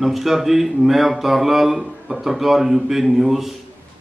ਨਮਸਕਾਰ ਜੀ ਮੈਂ ਅਵਤਾਰ ਲਾਲ ਪੱਤਰਕਾਰ ਯੂਪੀ ਨਿਊਜ਼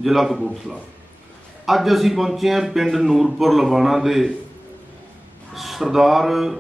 ਜ਼ਿਲ੍ਹਾ ਕਪੂਰਥਲਾ। ਅੱਜ ਅਸੀਂ ਪਹੁੰਚੇ ਹਾਂ ਪਿੰਡ ਨੂਰਪੁਰ ਲਵਾਣਾ ਦੇ ਸਰਦਾਰ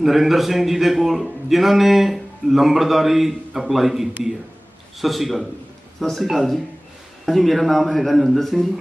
ਨਰਿੰਦਰ ਸਿੰਘ ਜੀ ਦੇ ਕੋਲ ਜਿਨ੍ਹਾਂ ਨੇ ਲੰਬੜਦਾਰੀ ਅਪਲਾਈ ਕੀਤੀ ਹੈ। ਸਤਿ ਸ਼੍ਰੀ ਅਕਾਲ ਜੀ। ਸਤਿ ਸ਼੍ਰੀ ਅਕਾਲ ਜੀ। ਹਾਂਜੀ ਮੇਰਾ ਨਾਮ ਹੈਗਾ ਨਰਿੰਦਰ ਸਿੰਘ ਜੀ।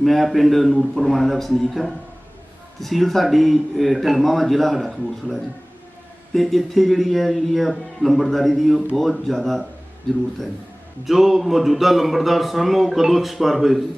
ਮੈਂ ਪਿੰਡ ਨੂਰਪੁਰ ਲਵਾਣਾ ਦਾ ਵਸਨੀਕ ਹਾਂ। ਤਹਿਸੀਲ ਸਾਡੀ ਅਹ, ਵਾ ਜ਼ਿਲ੍ਹਾ ਸਾਡਾ ਕਪੂਰਥਲਾ ਜੀ। ਤੇ ਇੱਥੇ ਜਿਹੜੀ ਹੈ ਜਿਹੜੀ ਹੈ ਲੰਬੜਦਾਰੀ ਦੀ ਉਹ ਬਹੁਤ ਜ਼ਿਆਦਾ ਜ਼ਰੂਰਤ ਹੈ ਜੀ। ਮੌਜੂਦਾ ਲੰਬੜਦਾਰ ਸਨ ਉਹ ਕਦੋਂ ਐਕਸਪਾਇਰ ਹੋਏ ਜੀ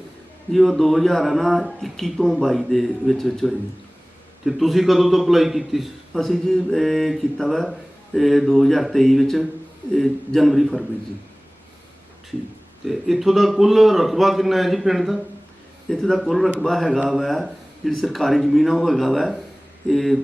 ਜੀ ਉਹ 2000 ਆ ਨਾ 21 ਤੋਂ 22 ਦੇ ਵਿੱਚ ਵਿੱਚ ਹੋਏ ਨੇ। ਤੇ ਤੁਸੀਂ ਕਦੋਂ ਤੋਂ ਅਪਲਾਈ ਕੀਤੀ ਸੀ? ਅਸੀਂ ਜੀ ਇਹ ਕੀਤਾ ਵਾ ਇਹ 2023 ਵਿੱਚ ਇਹ ਜਨਵਰੀ ਫਰਵਰੀ ਜੀ। ਠੀਕ। ਤੇ ਇੱਥੋਂ ਦਾ ਕੁੱਲ ਰਕਬਾ ਕਿੰਨਾ ਹੈ ਜੀ ਪਿੰਡ ਦਾ? ਇੱਥੇ ਦਾ ਕੁੱਲ ਰਕਬਾ ਹੈਗਾ ਵਾ ਜਿਹੜੀ ਸਰਕਾਰੀ ਜ਼ਮੀਨ ਆ ਉਹ ਹੈਗਾ ਵਾ ਇਹ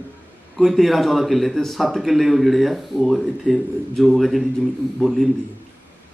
ਕੋਈ 13 14 ਕਿੱਲੇ ਤੇ 7 ਕਿੱਲੇ ਉਹ ਜਿਹੜੇ ਆ ਉਹ ਇੱਥੇ ਜੋਗ ਹੈ ਜਿਹੜੀ ਜ਼ਮੀਨ ਬੋਲੀ ਹੁੰਦੀ ਹੈ।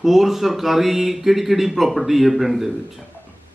ਹੋਰ ਸਰਕਾਰੀ ਕਿਹੜੀ ਕਿਹੜੀ ਪ੍ਰਾਪਰਟੀ ਹੈ ਪਿੰਡ ਦੇ ਵਿੱਚ?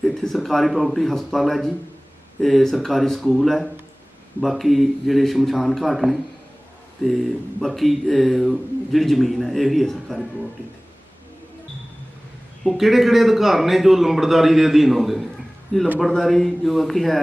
ਇੱਥੇ ਸਰਕਾਰੀ ਪ੍ਰਾਪਰਟੀ ਹਸਪਤਾਲ ਹੈ ਜੀ ਇਹ ਸਰਕਾਰੀ ਸਕੂਲ ਹੈ ਬਾਕੀ ਜਿਹੜੇ ਸ਼ਮਸ਼ਾਨ ਘਾਟ ਨੇ ਤੇ ਬਾਕੀ ਜਿਹੜੀ ਜ਼ਮੀਨ ਹੈ ਇਹ ਵੀ ਹੈ ਸਰਕਾਰੀ ਪ੍ਰਾਪਰਟੀ ਤੇ ਉਹ ਕਿਹੜੇ ਕਿਹੜੇ ਅਧਿਕਾਰ ਨੇ ਜੋ ਲੰਬੜਦਾਰੀ ਦੇ ਅਧੀਨ ਆਉਂਦੇ ਨੇ? ਜੀ ਲੰਬੜਦਾਰੀ ਜੋ ਕਿ ਹੈ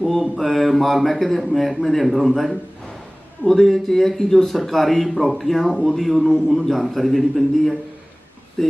ਉਹ ਮਾਲ ਮਹਿਕਮੇ ਦੇ ਮਹਿਕਮੇ ਦੇ ਅੰਡਰ ਹੁੰਦਾ ਜੀ। ਉਹਦੇ 'ਚ ਇਹ ਹੈ ਕਿ ਜੋ ਸਰਕਾਰੀ ਪ੍ਰਾਪਰਟੀਆਂ, ਉਹਦੀ ਉਹਨੂੰ ਉਹਨੂੰ ਜਾਣਕਾਰੀ ਦੇਣੀ ਪੈਂਦੀ ਹੈ। ਤੇ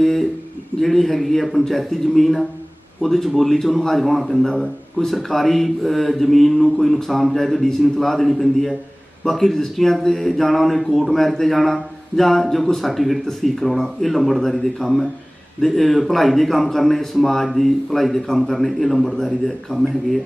ਜਿਹੜੀ ਹੈਗੀ ਹੈ ਪੰਚਾਇਤੀ ਜ਼ਮੀਨ ਆ, ਉਹਦੇ 'ਚ ਬੋਲੀ 'ਚ ਉਹਨੂੰ ਹਾਜ਼ਰ ਹੋਣਾ ਪੈਂਦਾ ਵਾ। ਕੋਈ ਸਰਕਾਰੀ ਜ਼ਮੀਨ ਨੂੰ ਕੋਈ ਨੁਕਸਾਨ ਪਹੁੰਚਾਏ ਤਾਂ ਡੀਸੀ ਨੂੰ ਤਲਾਹ ਦੇਣੀ ਪੈਂਦੀ ਹੈ। ਬਾਕੀ ਰਜਿਸਟਰੀਆਂ ਤੇ ਜਾਣਾ, ਉਹਨੇ ਕੋਰਟ ਮੈਰਿਜ ਤੇ ਜਾਣਾ, ਜਾਂ ਜੋ ਕੋਈ ਸਰਟੀਫਿਕੇਟ ਤਸਦੀਕ ਕਰਾਉਣਾ, ਇਹ ਲੰਬੜਦਾਰੀ ਦੇ ਕੰਮ ਹੈ। ਦੇ ਭਲਾਈ ਦੇ ਕੰਮ ਕਰਨੇ, ਸਮਾਜ ਦੀ ਭਲਾਈ ਦੇ ਕੰਮ ਕਰਨੇ, ਇਹ ਲੰਬੜਦਾਰੀ ਦੇ ਕੰਮ ਹੈਗੇ ਆ।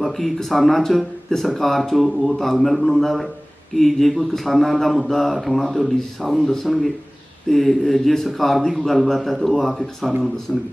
ਬਾਕੀ ਕਿਸਾਨਾਂ 'ਚ ਤੇ ਸਰਕਾਰ 'ਚ ਉਹ ਤਾਲਮੇਲ ਬਣਾਉਂਦਾ ਵਾ ਕਿ ਜੇ ਕੋਈ ਕਿਸਾਨਾਂ ਦਾ ਮੁੱਦਾ ਉਠਾਉਣਾ ਤੇ ਉਹ ਡੀਸੀ ਸਾਹਿਬ ਨੂੰ ਦੱਸਣਗੇ ਤੇ ਜੇ ਸਰਕਾਰ ਦੀ ਕੋਈ ਗੱਲਬਾਤ ਹੈ ਤਾਂ ਉਹ ਆ ਕੇ ਕਿਸਾਨਾਂ ਨੂੰ ਦੱਸਣਗੇ।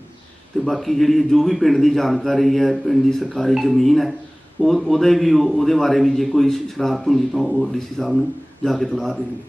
ਤੇ ਬਾਕੀ ਜਿਹੜੀ ਜੋ ਵੀ ਪਿੰਡ ਦੀ ਜਾਣਕਾਰੀ ਹੈ, ਪਿੰਡ ਦੀ ਸਰਕਾਰੀ ਜ਼ਮੀਨ ਹੈ, ਉਹ, ਉਹਦੇ ਵੀ ਉਹ- ਉਹਦੇ ਬਾਰੇ ਵੀ ਜੇ ਕੋਈ ਸ਼ਰਾਰਤ ਹੁੰਦੀ ਤਾਂ ਉਹ ਡੀਸੀ ਸਾਹਿਬ ਨੂੰ ਜਾ ਕੇ ਤਲਾਹ ਦੇਣਗੇ।